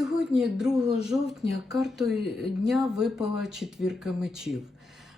Сьогодні, 2 жовтня, картою дня випала четвірка мечів.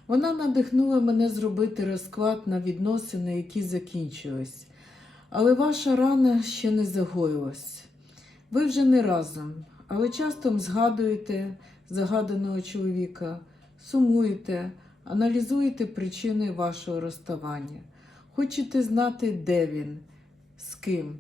Вона надихнула мене зробити розклад на відносини, які закінчились. Але ваша рана ще не загоїлась. Ви вже не разом, але часто згадуєте загаданого чоловіка, сумуєте, аналізуєте причини вашого розставання. Хочете знати, де він, з ким,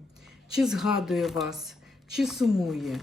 чи згадує вас, чи сумує.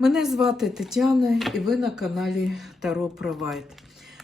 Мене звати Тетяна і ви на каналі Таро Провайд.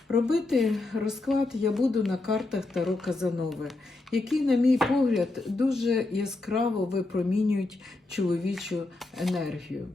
Робити розклад я буду на картах Таро Казанови, які, на мій погляд, дуже яскраво випромінюють чоловічу енергію.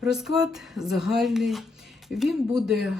Розклад загальний, він буде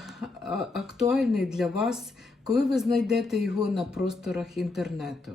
актуальний для вас, коли ви знайдете його на просторах інтернету.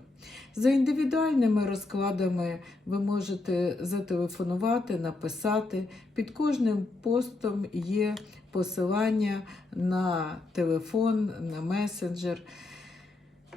За індивідуальними розкладами ви можете зателефонувати, написати. Під кожним постом є посилання на телефон, на месенджер,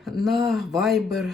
на Viber.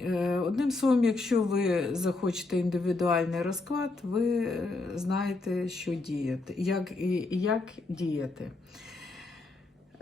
Е, Одним словом, якщо ви захочете індивідуальний розклад, ви е, знаєте, що діяти, як, як діяти.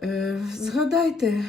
Е, Згадайте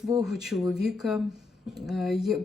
свого чоловіка,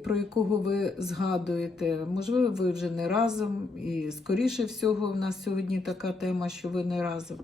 про якого ви згадуєте. Можливо, ви вже не разом, і скоріше всього, в нас сьогодні така тема, що ви не разом.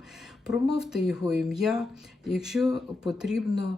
Промовте його ім'я, якщо потрібно,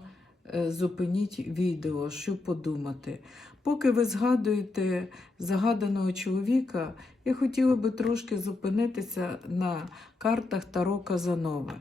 е, зупиніть відео, щоб подумати. Поки ви згадуєте загаданого чоловіка, я хотіла би трошки зупинитися на картах Таро Казанова.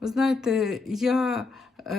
Ви знаєте, я е,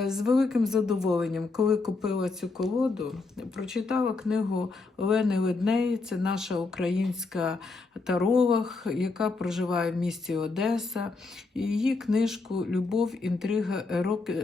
з великим задоволенням, коли купила цю колоду, прочитала книгу Олени Леднеї, це наша українська таролог, яка проживає в місті Одеса. І її книжку Любов, інтрига,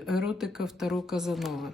еротика в Таро Казанова.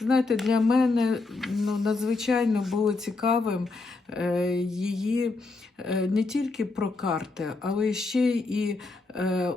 Знаєте, для мене ну, надзвичайно було цікавим е, її е, не тільки про карти, але ще і е,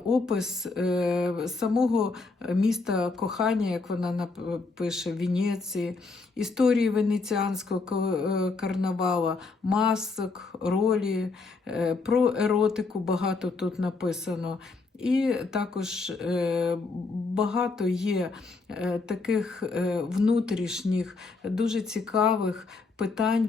опис е, самого міста кохання, як вона пише, Венеції, історії венеціанського е, карнавала, масок, ролі, е, про еротику багато тут написано. І також е, багато є е, таких е, внутрішніх, дуже цікавих питань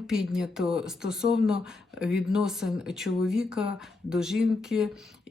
піднято стосовно відносин чоловіка до жінки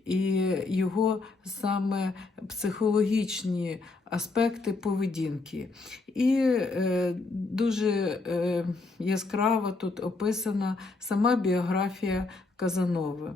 і його саме психологічні аспекти поведінки. І е, дуже е, яскраво тут описана сама біографія Казанови.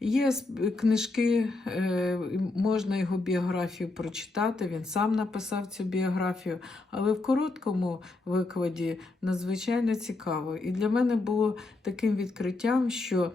Є книжки, е, можна його біографію прочитати. Він сам написав цю біографію, але в короткому викладі надзвичайно цікаво. І для мене було таким відкриттям, що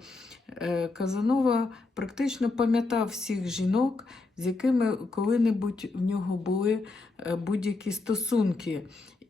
е, Казанова практично пам'ятав всіх жінок, з якими коли-небудь в нього були е, будь-які стосунки.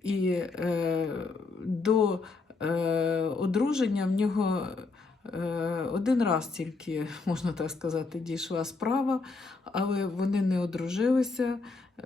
І е, до е, одруження в нього. Е, Один раз тільки, можна так сказати, дійшла справа, але вони не одружилися,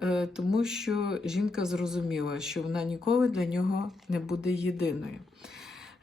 е, тому що жінка зрозуміла, що вона ніколи для нього не буде єдиною.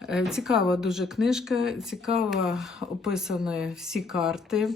Е, Цікава дуже книжка, цікаво описані всі карти.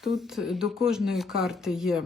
Тут до кожної карти є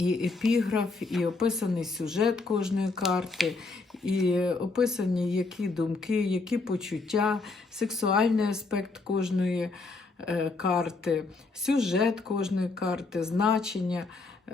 і епіграф, і описаний сюжет кожної карти, і описані які думки, які почуття, сексуальний аспект кожної е, карти, сюжет кожної карти, значення.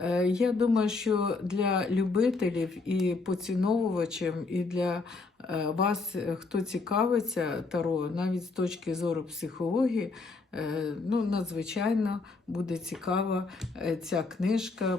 Е, Я думаю, що для любителів і поціновувачів, і для е, вас, хто цікавиться таро, навіть з точки зору психології, ну, надзвичайно буде цікава е, ця книжка.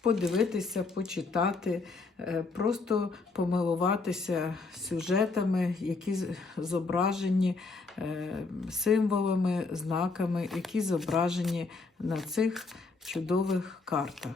Подивитися, почитати, е, просто помилуватися сюжетами, які зображені е, символами, знаками, які зображені на цих чудових картах.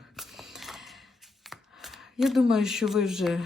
Я думаю, що ви вже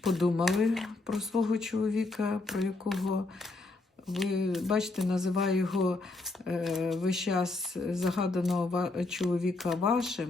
подумали про свого чоловіка, про якого ви бачите, називаю його е, весь час загаданого чоловіка вашим,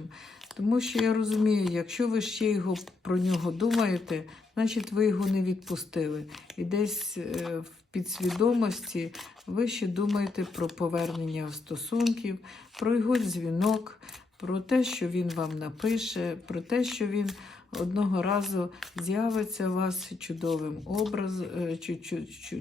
тому що я розумію, якщо ви ще його про нього думаєте, значить ви його не відпустили. І десь е, в підсвідомості ви ще думаєте про повернення стосунків, про його дзвінок, про те, що він вам напише, про те, що він одного разу з'явиться у вас чудовим образом,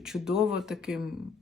чудово таким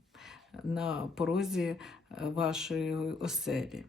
на порозі е, вашої оселі.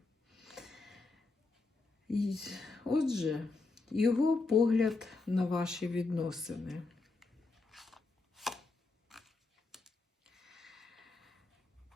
Отже, його погляд на ваші відносини.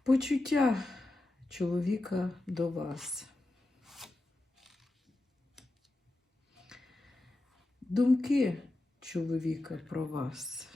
Почуття чоловіка до вас. Думки чоловіка про вас.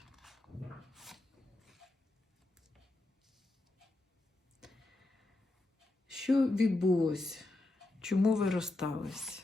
Що відбулось? Чому ви розстались?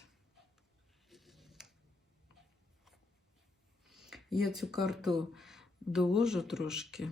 Я цю карту доложу трошки.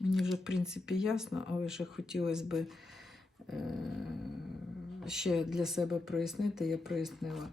Мені вже, в принципі, ясно, але ще хотілося б е ще для себе прояснити, я прояснила.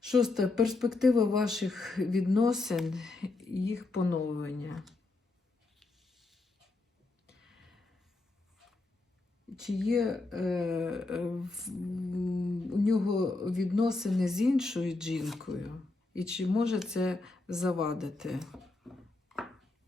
Шосте. Перспектива ваших відносин, і їх поновлення. Чи є е, е, у нього відносини з іншою жінкою? І чи може це завадити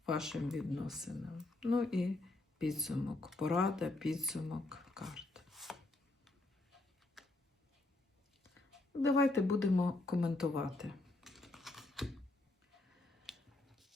вашим відносинам? Ну і підсумок. Порада, підсумок Давайте будемо коментувати.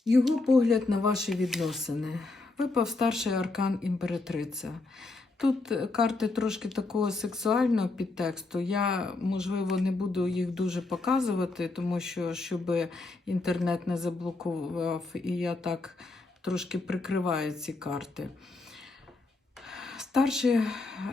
Його погляд на ваші відносини. Випав старший аркан імператриця. Тут карти трошки такого сексуального підтексту. Я, можливо, не буду їх дуже показувати, тому що щоб інтернет не заблокував, і я так трошки прикриваю ці карти. Старший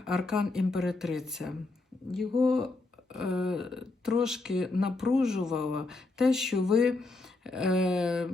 аркан імператриця. Його е, трошки напружувало те, що ви. Е,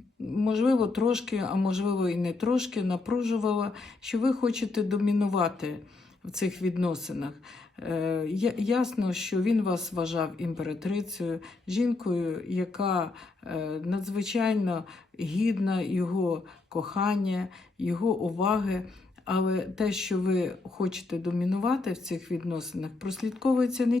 можливо, трошки, а можливо, і не трошки напружувала, що ви хочете домінувати в цих відносинах. Е, ясно, що він вас вважав імператрицею, жінкою, яка е, надзвичайно гідна його кохання, його уваги. Але те, що ви хочете домінувати в цих відносинах, прослідковується не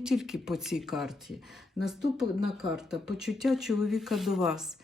тільки по цій карті. Наступна карта почуття чоловіка до вас.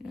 Е,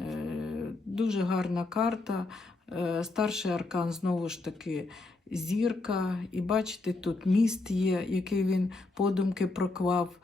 дуже гарна карта. Е, старший аркан знову ж таки зірка. І бачите, тут міст є, який він подумки проклав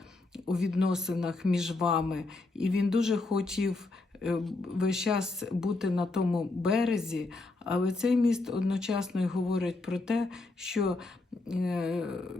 у відносинах між вами. І він дуже хотів е, весь час бути на тому березі, але цей міст одночасно й говорить про те, що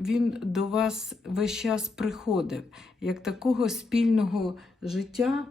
він до вас весь час приходив, як такого спільного життя.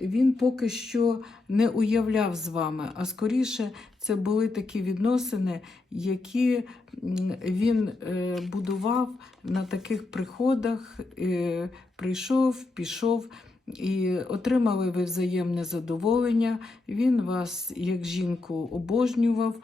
Він поки що не уявляв з вами, а скоріше це були такі відносини, які він е, будував на таких приходах, е, прийшов, пішов. І отримали ви взаємне задоволення, він вас, як жінку, обожнював,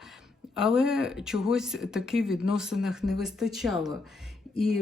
але чогось таки в відносинах не вистачало. І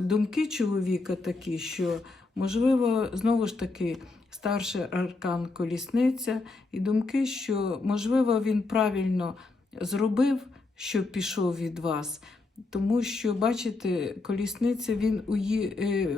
думки чоловіка такі, що, можливо, знову ж таки, старший аркан колісниця, і думки, що, можливо, він правильно зробив, що пішов від вас. Тому що, бачите, колісниця, він уї... Е,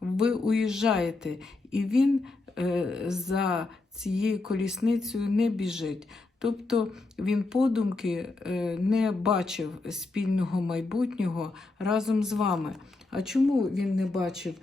ви уїжджаєте, і він е, за цією колісницею не біжить. Тобто він подумки е, не бачив спільного майбутнього разом з вами. А чому він не бачив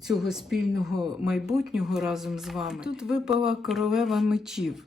цього спільного майбутнього разом з вами? Тут випала королева мечів.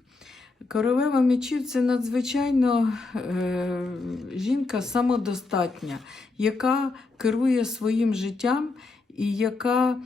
Королева мечів це надзвичайно е, жінка самодостатня, яка керує своїм життям і яка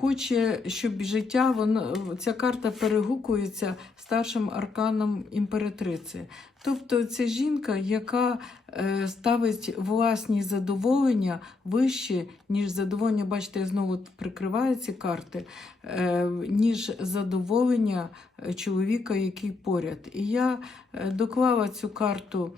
хоче, щоб життя воно, ця карта перегукується старшим арканом імператриці. Тобто це жінка, яка е, ставить власні задоволення вище, ніж задоволення, бачите, я знову прикриваю ці карти, е, ніж задоволення е, чоловіка, який поряд. І я е, доклала цю карту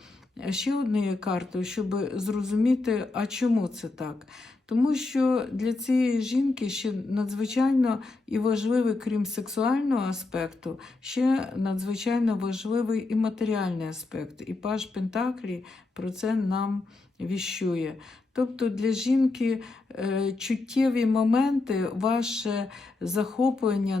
ще однією картою, щоб зрозуміти, а чому це так. Тому що для цієї жінки ще надзвичайно і важливий, крім сексуального аспекту, ще надзвичайно важливий і матеріальний аспект. І Паш Пентаклі про це нам віщує. Тобто для жінки е, чуттєві моменти, ваше захоплення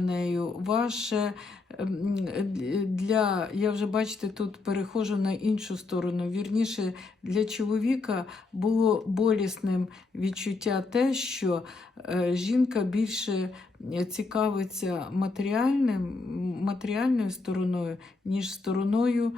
нею, ваше для, я вже бачите, тут перехожу на іншу сторону. Вірніше, для чоловіка було болісним відчуття те, що е, жінка більше цікавиться матеріальним, матеріальною стороною, ніж стороною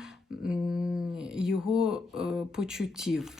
його е, почуттів.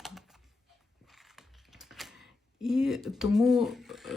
І тому,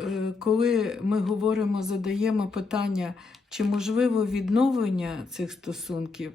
е, коли ми говоримо, задаємо питання, чи можливо відновлення цих стосунків,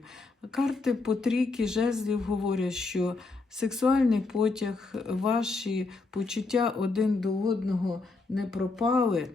карти по трійки жезлів говорять, що сексуальний потяг, ваші почуття один до одного не пропали.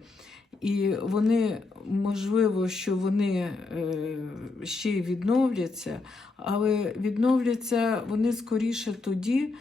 І вони, можливо, що вони е, ще й відновляться, але відновляться вони скоріше тоді,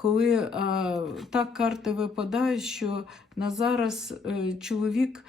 коли а, так карти випадають, що на зараз е, чоловік,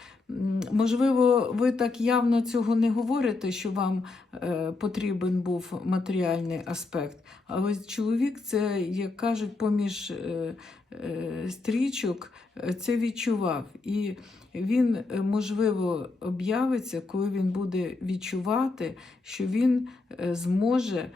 можливо, ви так явно цього не говорите, що вам е, потрібен був матеріальний аспект. Але чоловік, це, як кажуть, поміж е, е, стрічок, е, це відчував. І він, е, можливо, об'явиться, коли він буде відчувати, що він е, зможе е,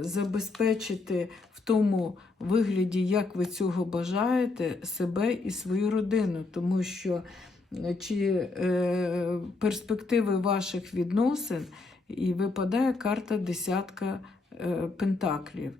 забезпечити в тому вигляді, як ви цього бажаєте, себе і свою родину, тому що е, чи е, перспективи ваших відносин і випадає карта десятка е, пентаклів.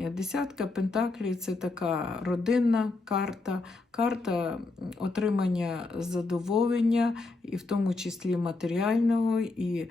Е, Десятка пентаклів це така родинна карта, карта отримання задоволення, і в тому числі матеріального. І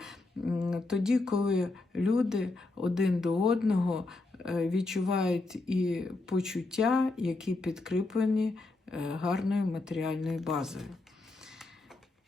тоді, коли люди один до одного е, відчувають і почуття, які підкріплені е, гарною матеріальною базою.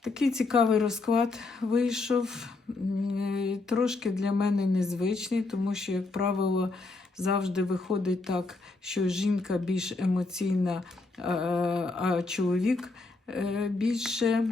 Такий цікавий розклад вийшов. Е, Трошки для мене незвичний, тому що, як правило, завжди виходить так, що жінка більш емоційна, а- чоловік більше е,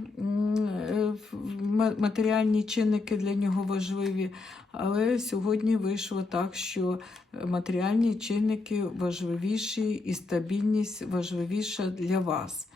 в- ма- матеріальні чинники для нього важливі. Але сьогодні вийшло так, що матеріальні чинники важливіші і стабільність важливіша для вас.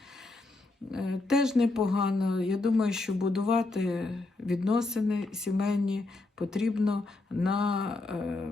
Е, Теж непогано. Я думаю, що будувати відносини сімейні потрібно на е,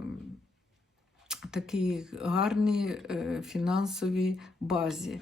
такій гарній е, фінансовій базі.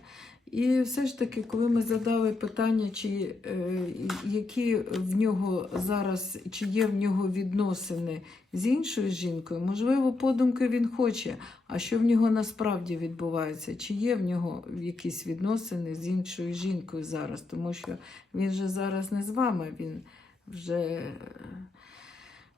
І все ж таки, коли ми задали питання, чи е, які в нього зараз, чи є в нього відносини з іншою жінкою, можливо, подумки він хоче, а що в нього насправді відбувається? Чи є в нього якісь відносини з іншою жінкою зараз? Тому що він же зараз не з вами, він вже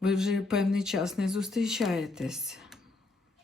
ви вже певний час не зустрічаєтесь.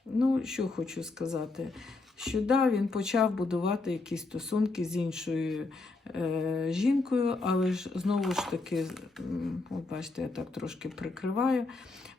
Ну, що хочу сказати, що да, він почав будувати якісь стосунки з іншою е, жінкою, але ж знову ж таки, от бачите, я так трошки прикриваю.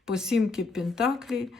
По сімки Пентаклі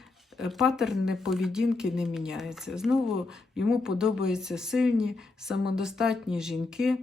е, паттерн поведінки не міняється. Знову йому подобаються сильні, самодостатні жінки.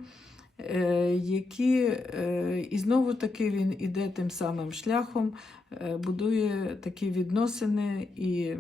е, Які е, і знову таки він іде тим самим шляхом, е, будує такі відносини, і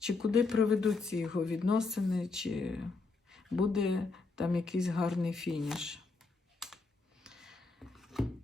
чи куди приведуть ці його відносини, чи буде там якийсь гарний фініш.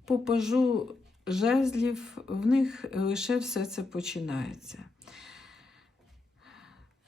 По пажу жезлів в них лише все це починається.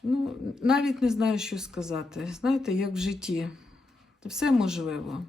Ну, навіть не знаю, що сказати. Знаєте, як в житті. Все можливо.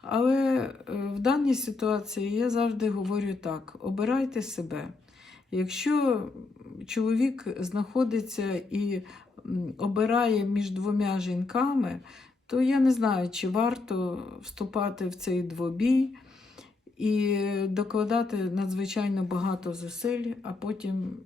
Але е, в даній ситуації я завжди говорю так: обирайте себе. Якщо чоловік знаходиться і обирає між двома жінками, то я не знаю, чи варто вступати в цей двобій і докладати надзвичайно багато зусиль, а потім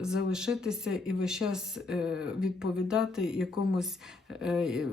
залишитися і весь час е, відповідати якомусь, е,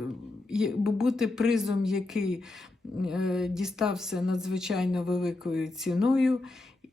бути призом, який е, дістався надзвичайно великою ціною,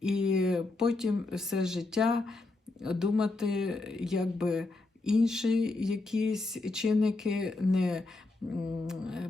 і потім все життя думати, якби інші якісь чинники не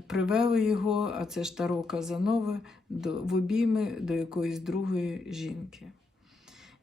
привели його, а це ж Таро Казанове, до, в обійми до якоїсь другої жінки.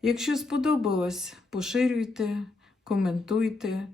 Якщо сподобалось, поширюйте, коментуйте,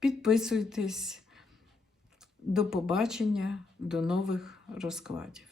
підписуйтесь. До побачення, до нових розкладів.